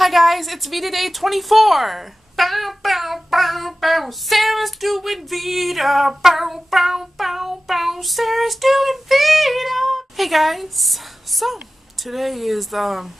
Hi guys, it's VEDA Day 24! Bow, bow, bow, bow, Sara's doing VEDA! Bow, bow, bow, bow, Sara's doing VEDA! Hey guys, so today is um,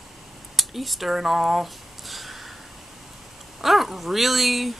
Easter and all. I don't really,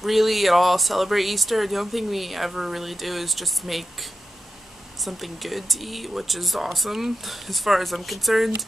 really at all celebrate Easter. The only thing we ever really do is just make something good to eat, which is awesome as far as I'm concerned.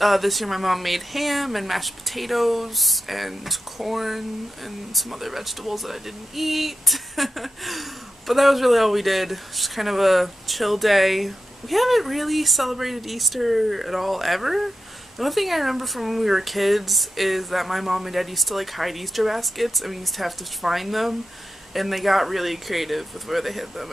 Uh, this year my mom made ham and mashed potatoes and corn and some other vegetables that I didn't eat. but that was really all we did. Just kind of a chill day. We haven't really celebrated Easter at all ever. The only thing I remember from when we were kids is that my mom and dad used to like hide Easter baskets and we used to have to find them and they got really creative with where they hid them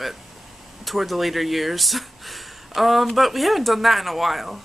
at toward the later years. um, but we haven't done that in a while.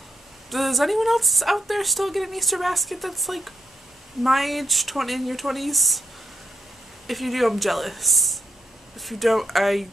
Does anyone else out there still get an Easter basket that's like my age, 20 in your 20s? If you do, I'm jealous. If you don't, I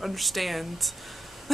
understand.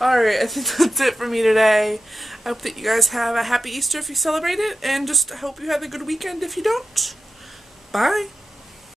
Alright, I think that's it for me today. I hope that you guys have a happy Easter if you celebrate it, and just hope you have a good weekend if you don't. Bye!